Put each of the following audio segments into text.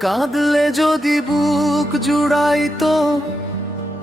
কাঁদলে যদি বুক জুড়াইতো,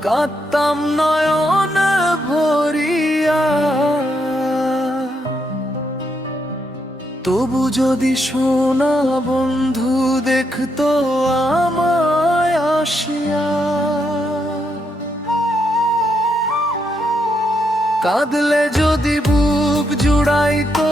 কাঁদতাম নয়ন ভরিয়া। তবু যদি সোনা বন্ধু দেখতো আমায় আসিয়া। কাঁদলে যদি বুক জুড়াইতো,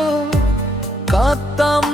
কাঁদতাম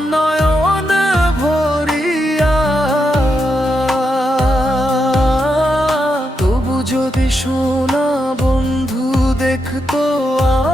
দেখতো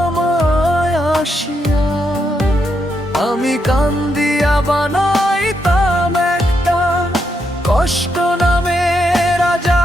আমায় আসিয়া। আমি কান্দিয়া বানাইতাম একটা কষ্ট নামে রাজা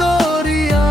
দরিয়া।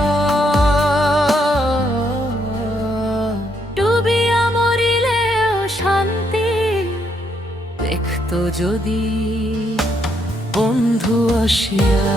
ডুবিয়া মরিলেও শান্তি দেখতো যদি বন্ধু আসিয়া।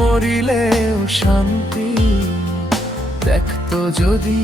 মরিলেও শান্তি দেখতো যদি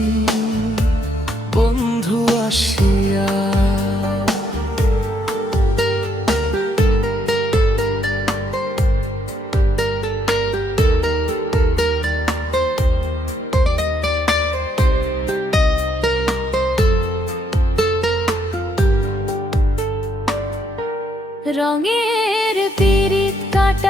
বন্ধু আসিয়া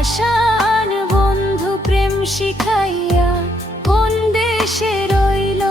পাষাণ বন্ধু প্রেম শিখাইয়া কোন দেশে রইল?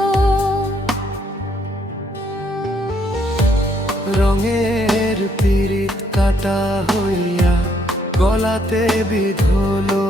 রঙের পিরিত কাটা হইয়া গলাতে বিধলো।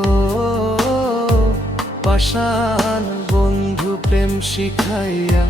পাষাণ বন্ধু প্রেম শিখাইয়া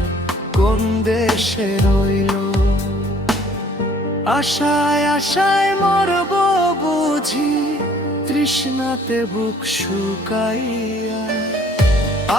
কোন দেশে রইল? আশায় আশায় মরব বুঝি তৃষ্ণাতে বুক শুকাইয়া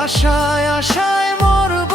আশায় আশায় মরব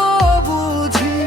বুঝি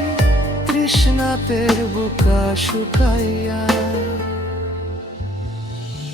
তৃষ্ণাতে বুকা শুকাইয়া।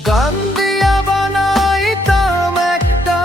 কান্দিয়া বানাইতাম একটা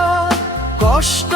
কষ্ট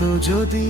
দেখতো যদি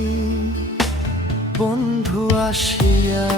বন্ধু আসিয়া।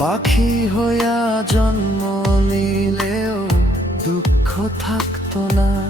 পাখি হইয়া জন্ম নিলেও দুঃখ থাকতো না।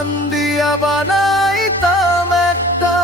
কান্দিয়া বানাইতাম একটা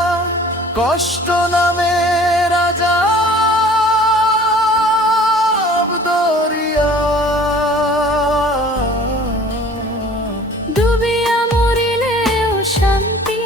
কষ্ট নামে রাজা দরিয়া ডুবিয়া মরিলেও শান্তি।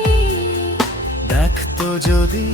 দেখতো যদি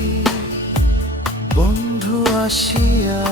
বন্ধু আসিয়া